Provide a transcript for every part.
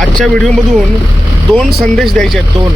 आजच्या व्हिडिओमधून दोन संदेश द्यायचे आहेत दोन.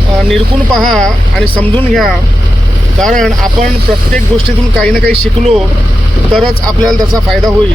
निरकून निरखून पहा आणि समजून घ्या. कारण आपण प्रत्येक गोष्टीतून काही ना काही शिकलो तरच आपल्याला त्याचा फायदा होईल.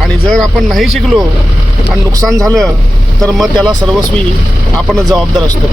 आणि जर आपण नाही शिकलो आणि नुकसान झालं तर मग त्याला सर्वस्वी आपणच जबाबदार असतो.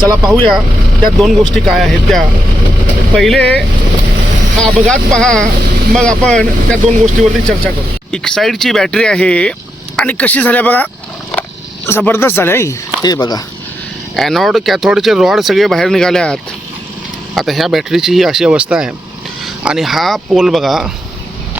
चला पाहूया त्या दोन गोष्टी काय आहेत त्या. पहिले हा अपघात पहा. मग आपण त्या दोन गोष्टीवरती चर्चा करू. एक साईडची बॅटरी आहे. आणि कशी झाल्या बघा? जबरदस्त झाल्या हे. बघा ॲनॉड कॅथोडचे रॉड सगळे बाहेर निघाल्यात. आता ह्या बॅटरीची ही अशी अवस्था आहे. आणि हा पोल बघा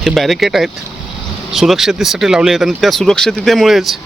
हे बॅरिकेट आहेत. सुरक्षितेसाठी लावले आहेत. आणि त्या सुरक्षिततेमुळेच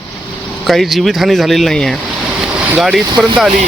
काही जीवितहानी झालेली नाही आहे गाडी इथपर्यंत आली.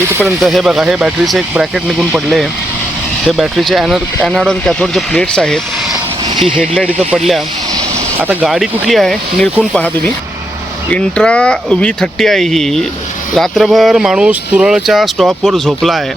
इथपर्यंत हे बघा हे बॅटरीचं एक ब्रॅकेट निघून पडले. हे बॅटरीचे ॲनॉड ॲनॉड आणि कॅथोडचे प्लेट्स आहेत. ही हेडलाईट इथं पडल्या. आता गाडी कुठली आहे? निरखून पहा तुम्ही. इंट्रा व्ही थर्टी आहे ही रात्रभर माणूस तुरळच्या स्टॉपवर झोपला आहे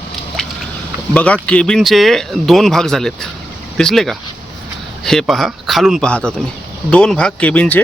बघा केबिनचे दोन भाग झालेत. दिसले का? हे पहा खालून पहा आता तुम्ही. दोन भाग केबिनचे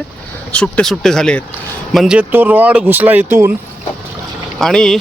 सुट्टे सुट्टे झाले आहेत म्हणजे तो रॉड घुसला इथून आणि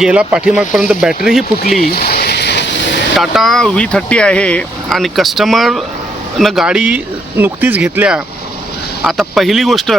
गेला पाठीमागपर्यंत बॅटरीही फुटली. टाटा व्ही थर्टी आहे आणि कस्टमर न गाडी नुकतीच घेतल्या. आता पहिली गोष्ट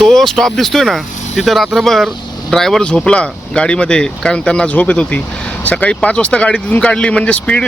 तो स्टॉप दिसतोय ना तिथं रात्रभर ड्रायव्हर झोपला गाडीमध्ये कारण त्यांना झोप येत होती. सकाळी पाच वाजता गाडी तिथून काढली म्हणजे स्पीड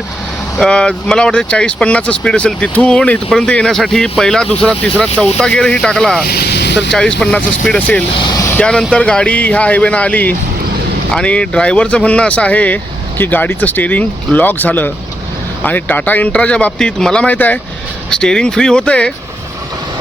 मला वाटतं चाळीस पन्नासचं स्पीड असेल तिथून इथपर्यंत येण्यासाठी पहिला दुसरा तिसरा चौथा गेअरही टाकला तर चाळीस पन्नासचं स्पीड असेल. त्यानंतर गाडी ह्या हायवेनं आली. आणि ड्रायव्हरचं म्हणणं असं आहे की गाडीचं स्टेअरिंग लॉक झालं. आणि टाटा इंट्राच्या बाबतीत मला माहीत आहे स्टेअरिंग फ्री होते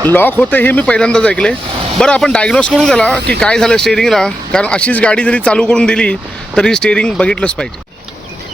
लॉक होते हे मी पहिल्यांदाच ऐकले. बरं आपण डायग्नोस करू त्याला की काय झालं स्टेअरिंगला कारण अशीच गाडी जरी चालू करून दिली तरी स्टेअरिंग बघितलंच पाहिजे.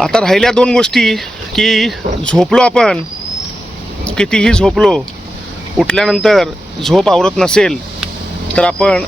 आता राहिल्या दोन गोष्टी की झोपलो आपण कितीही झोपलो उठल्यानंतर झोप आवरत नसेल तर आपण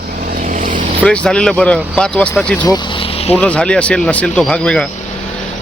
फ्रेश झालेलं बरं. पाच वाजताची झोप पूर्ण झाली असेल नसेल तो भाग वेगळा.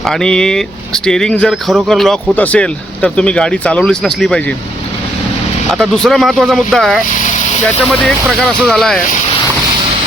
आणि स्टेअरिंग जर खरोखर लॉक होत असेल तर तुम्ही गाडी चालवलीच नसली पाहिजे. आता दुसरा महत्त्वाचा मुद्दा याच्यामध्ये एक प्रकार असा झाला आहे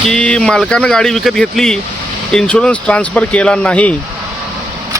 की मालकानं गाडी विकत घेतली इन्शुरन्स ट्रान्सफर केला नाही.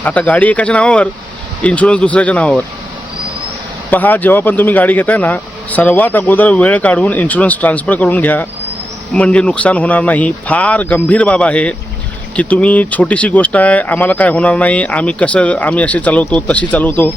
आता गाडी एकाच्या नावावर इन्शुरन्स दुसऱ्याच्या नावावर. पहा जेव्हा पण तुम्ही गाडी घेताय ना सर्वात अगोदर वेळ काढून इन्शुरन्स ट्रान्सफर करून घ्या. म्हणजे नुकसान होणार नाही. फार गंभीर बाब आहे. की तुम्ही छोटीशी गोष्ट आहे आम्हाला काय होणार नाही आम्ही कसं आम्ही असे चालवतो तशी चालवतो.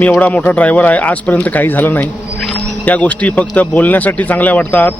मी एवढा मोठा ड्रायव्हर आहे आजपर्यंत काही झालं नाही. या गोष्टी फक्त बोलण्यासाठी चांगल्या वाटतात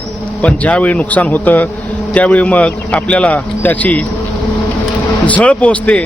पण ज्यावेळी नुकसान होतं त्यावेळी मग आपल्याला त्याची झळ पोचते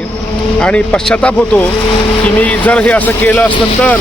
आणि पश्चाताप होतो की मी जर हे असं केलं असतं तर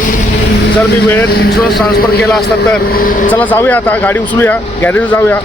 जर मी वेळेत इन्शुरन्स ट्रान्सफर केला असता तर चला जाऊया आता गाडी उचलूया गॅरेज जाऊया.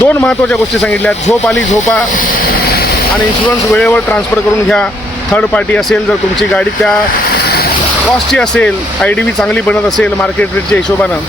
दोन महत्त्वाच्या गोष्टी सांगितल्या झोप आली झोपा. आणि इन्शुरन्स वेळेवर ट्रान्सफर करून घ्या. थर्ड पार्टी असेल जर तुमची गाडी त्या कॉस्टची असेल आय डी बी चांगली बनत असेल मार्केट रेटच्या हिशोबानं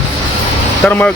तर मग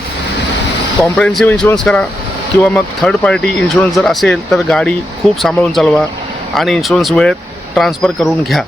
कॉम्प्रेहेन्सिव्ह इन्शुरन्स करा. किंवा मग थर्ड पार्टी इन्शुरन्स जर असेल तर गाडी खूप सांभाळून चालवा आणि इन्शुरन्स वेळेत ट्रान्सफर करून घ्या.